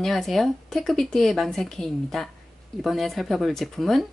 안녕하세요. 테크비트의 망상케이입니다. 이번에 살펴볼 제품은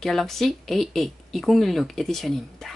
갤럭시 A8 2016 에디션입니다.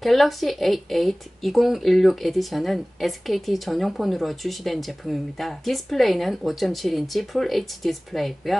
갤럭시 A8 2016 에디션은 SKT 전용 폰으로 출시된 제품입니다. 디스플레이는 5.7인치 full HD 디스플레이고요.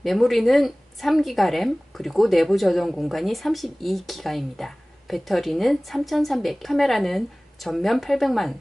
메모리는 3기가 램 그리고 내부 저장 공간이 32기가입니다. 배터리는 3300, 카메라는 전면 800만,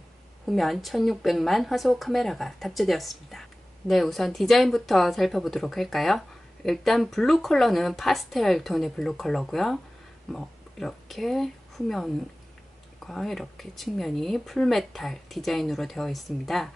후면 1600만 화소 카메라가 탑재되었습니다. 네, 우선 디자인부터 살펴보도록 할까요? 일단 블루 컬러는 파스텔 톤의 블루 컬러고요. 뭐 이렇게 후면과 이렇게 측면이 full metal 디자인으로 되어 있습니다.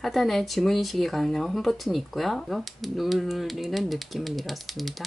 하단에 지문 인식이 가능한 홈 버튼이 있고요. 눌리는 느낌은 이렇습니다.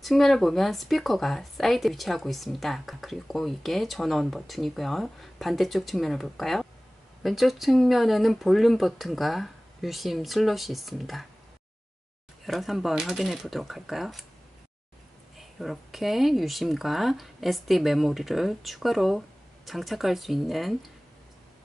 측면을 보면 스피커가 사이드에 위치하고 있습니다. 그리고 이게 전원 버튼이고요. 반대쪽 측면을 볼까요? 왼쪽 측면에는 볼륨 버튼과 유심 슬롯이 있습니다. 열어서 한번 확인해 보도록 할까요? 이렇게 유심과 SD 메모리를 추가로 장착할 수 있는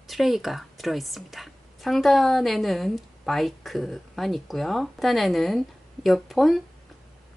트레이가 들어 있습니다. 상단에는 마이크만 있고요. 하단에는 이어폰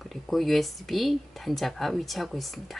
그리고 USB 단자가 위치하고 있습니다.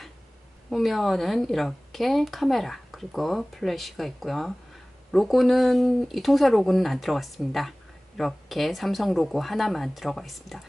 후면은 이렇게 카메라 그리고 플래시가 있고요. 로고는 이 통사 로고는 안 들어갔습니다. 이렇게 삼성 로고 하나만 들어가 있습니다.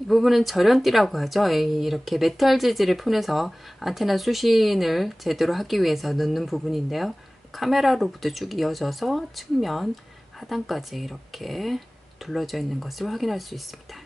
이 부분은 절연띠라고 하죠. 이렇게 메탈 재질의 폰에서 안테나 수신을 제대로 하기 위해서 넣는 부분인데요. 카메라로부터 쭉 이어져서 측면 하단까지 이렇게 둘러져 있는 것을 확인할 수 있습니다.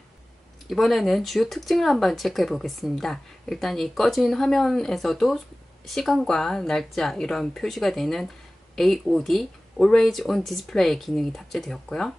이번에는 주요 특징을 한번 체크해 보겠습니다. 일단 이 꺼진 화면에서도 시간과 날짜 이런 표시가 되는 AOD Always On Display 기능이 탑재되었고요.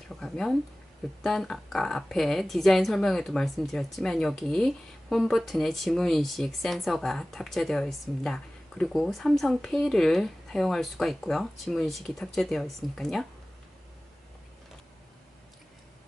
들어가면 일단 아까 앞에 디자인 설명에도 말씀드렸지만 여기 홈 버튼에 지문 인식 센서가 탑재되어 있습니다. 그리고 삼성 페이를 사용할 수가 있고요. 지문 인식이 탑재되어 있으니까요.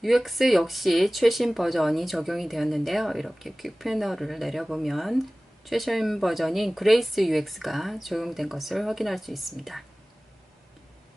UX 역시 최신 버전이 적용이 되었는데요. 이렇게 quick panel을 내려보면 최신 버전인 Grace UX가 적용된 것을 확인할 수 있습니다.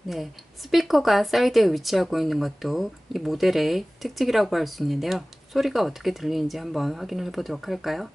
네, 스피커가 사이드에 위치하고 있는 것도 이 모델의 특징이라고 할 수 있는데요. 소리가 어떻게 들리는지 한번 확인을 해보도록 할까요?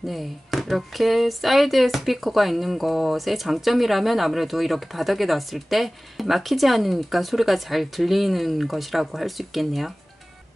네, 이렇게 사이드 스피커가 있는 것의 장점이라면 아무래도 이렇게 바닥에 놨을 때 막히지 않으니까 소리가 잘 들리는 것이라고 할 수 있겠네요.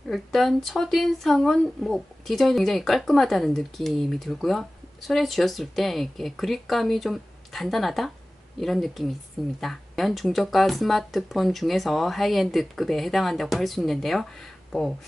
일단 첫인상은 뭐 디자인이 굉장히 깔끔하다는 느낌이 들고요. 손에 쥐었을 때 이렇게 그립감이 좀 단단하다? 이런 느낌이 있습니다. 중저가 스마트폰 중에서 high-end급에 해당한다고 할 수 있는데요. 뭐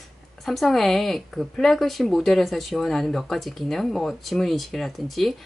삼성의 그 플래그십 모델에서 지원하는 몇 가지 기능, 뭐 지문 인식이라든지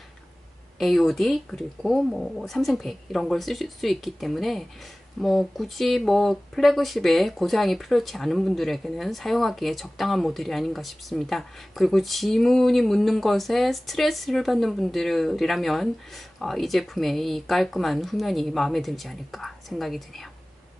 AOD 그리고 뭐 삼성페이 이런 걸 쓸 수 있기 때문에 뭐 굳이 뭐 플래그십에 고사양이 필요치 않은 분들에게는 사용하기에 적당한 모델이 아닌가 싶습니다. 그리고 지문이 묻는 것에 스트레스를 받는 분들이라면 어, 이 제품의 이 깔끔한 후면이 마음에 들지 않을까 생각이 드네요.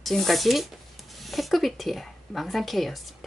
지금까지 테크비트의 망상케이였습니다.